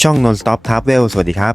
ช่อง Non Stop Travel สวัสดีครับ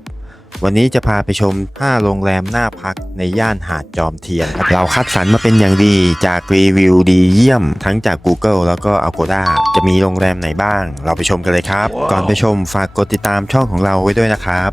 วันนี้จะพาไปชม 5 โรงแรมน่าพักในย่านหาดจอมเทียนครับเราคัดสรรมาเป็นอย่างดีจากรีวิวดีเยี่ยม ทั้งจาก Google แล้วก็ Agoda จะมีโรงแรมไหนบ้าง เราไปชมกันเลยครับ ก่อนไปชมฝากกดติดตามช่องของเราไว้ด้วยนะครับ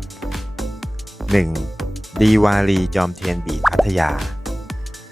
1. ดีวารีจอมเทียนบีชพัทยา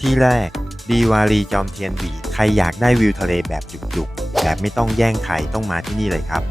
ที่แรกดีวารีจอมเทียนบีชใครอยากได้วิวทะเลแบบจุกๆ แบบไม่ต้องแย่งใครต้องมาที่นี่เลยครับ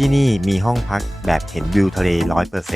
ที่นี่มีห้องพักแบบเห็นวิวทะเล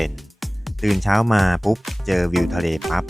100%ตื่นเช้ามาปุ๊บเจอวิวทะเลปั๊บ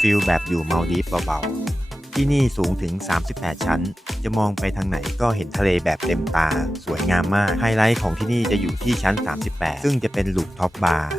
ฟิลแบบอยู่มาลดีฟเบาๆ ที่นี่สูงถึง 38 ชั้น จะมองไปทางไหนก็เห็นทะเลแบบเต็มตา สวยงามมาก ไฮไลท์ของที่นี่จะอยู่ที่ชั้น 38 ซึ่งจะเป็นลูปท็อปบาร์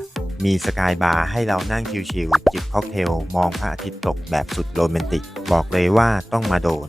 มีสกายบาร์ให้เรานั่งชิลๆจิบค็อกเทล มองพระอาทิตย์ตกแบบสุดโรแมนติก บอกเลยว่าต้องมาโดน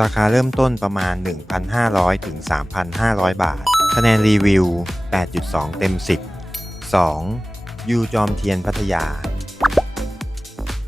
ราคาเริ่มต้นประมาณ 1,500 ถึง 3,500 บาท คะแนนรีวิว 8.2 เต็ม 10 2. ยูจอมเทียนพัทยา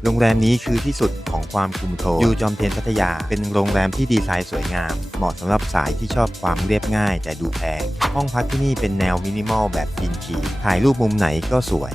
โรงแรมนี้คือที่สุดของความคุมโทนยูจอมเทียนพัทยา เป็นโรงแรมที่ดีไซน์สวยงาม เหมาะสำหรับสายที่ชอบความเรียบง่ายแต่ดูแพง ห้องพักที่นี่เป็นแนวมินิมอลแบบกินขีถ่ายรูปมุมไหนก็สวย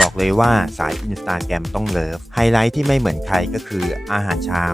บอกเลยว่าสายอินสตาแกรมต้องเลิฟ ไฮไลท์ที่ไม่เหมือนใครก็คืออาหารเช้า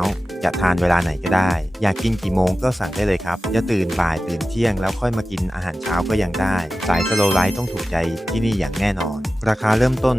จะทานเวลาไหนก็ได้ อยากกินกี่โมงก็สั่งได้เลยครับ จะตื่นบ่ายตื่นเที่ยงแล้วค่อยมากินอาหารเช้าก็ยังได้ สายสโลไลท์ต้องถูกใจที่นี่อย่างแน่นอน ราคาเริ่มต้น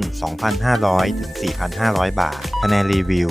2,500 ถึง 4,500 บาท คะแนนรีวิว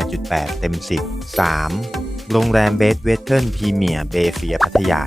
8.8 เต็ม 10 3. โรงแรมเบสเวสเทิร์นพรีเมียร์เบเฟียพัทยา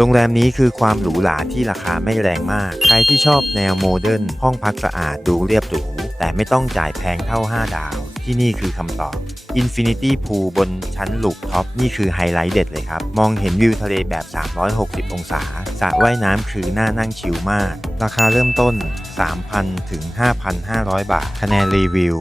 โรงแรมนี้คือความหรูหราที่ราคาไม่แรงมาก ใครที่ชอบแนวโมเดิร์นห้องพักสะอาดดูเรียบหรูแต่ไม่ต้องจ่ายแพงเท่า 5 ดาว ที่นี่คือคำตอบ Infinity Pool บนชั้นลูกท็อป นี่คือไฮไลท์เด็ดเลยครับ มองเห็นวิวทะเลแบบ 360 องศาสระว่ายน้ำคือน่านั่งชิลมาก ราคาเริ่มต้น 3,000 ถึง 5,500 บาท คะแนนรีวิว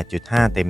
8.5 เต็ม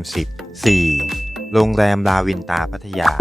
10 4. โรงแรมลาวินตาพัทยา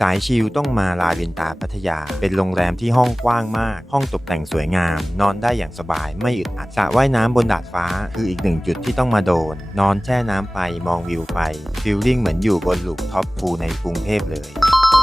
สายชิลต้องมาลาวินตาพัทยา เป็นโรงแรมที่ห้องกว้างมาก ห้องตกแต่งสวยงาม นอนได้อย่างสบายไม่อึดอัดสระว่ายน้ำบนดาดฟ้า คืออีกหนึ่งจุดที่ต้องมาโดน นอนแช่น้ำไปมองวิวไปฟิลลิ่งเหมือนอยู่บนลูปท็อปพูลในกรุงเทพเลย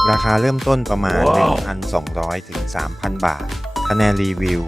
ราคาเริ่มต้นประมาณ 1,200ถึง3,000 บาท คะแนนรีวิว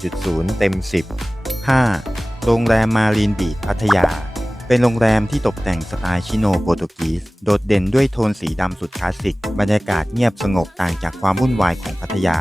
8.0 เต็ม 10 5. โรงแรมมารีนบีชพัทยา เป็นโรงแรมที่ตกแต่งสไตล์ชิโนโปรตุกีส โดดเด่นด้วยโทนสีดำสุดคลาสสิก บรรยากาศเงียบสงบต่างจากความวุ่นวายของพัทยา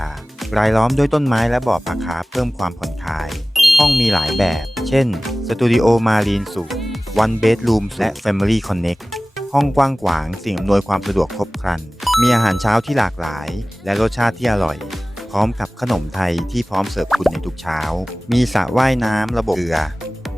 รายล้อมด้วยต้นไม้และบ่อปลาคาร์เพิ่มความผ่อนคลาย ห้องมีหลายแบบ เช่น สตูดิโอมารีนสูทวันเบดรูมและ Family Connect ห้องกว้างขวางสิ่งอำนวยความสะดวกครบครัน มีอาหารเช้าที่หลากหลาย และรสชาติที่อร่อย พร้อมกับขนมไทยที่พร้อมเสิร์ฟคุณในทุกเช้า มีสระว่ายน้ำระบบเกลือ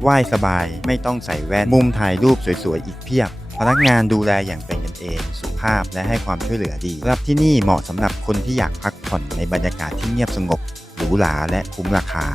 ว่ายสบาย ไม่ต้องใส่แว่น มุมถ่ายรูปสวยๆ อีกเพียบ พนักงานดูแลอย่างเป็นกันเอง สุภาพและให้ความช่วยเหลือดีรับที่นี่เหมาะสำหรับคนที่อยากพักผ่อนในบรรยากาศที่เงียบสงบหรูหราและคุ้มราคา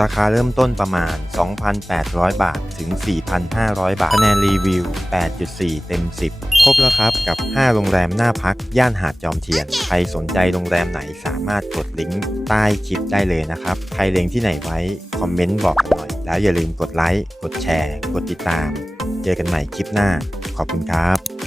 ราคาเริ่มต้นประมาณ 2,800 บาทถึง 4,500 บาทคะแนนรีวิว 8.4 เต็ม 10 ครบแล้วครับกับ 5 โรงแรมน่าพัก ย่านหาดจอมเทียน ใครสนใจโรงแรมไหนสามารถกดลิงก์ใต้คลิปได้เลยนะครับ ใครเล็งที่ไหนไว้ คอมเมนต์บอกกันหน่อย แล้วอย่าลืมกดไลค์ กดแชร์ กดติดตาม เจอกันใหม่คลิปหน้า ขอบคุณครับ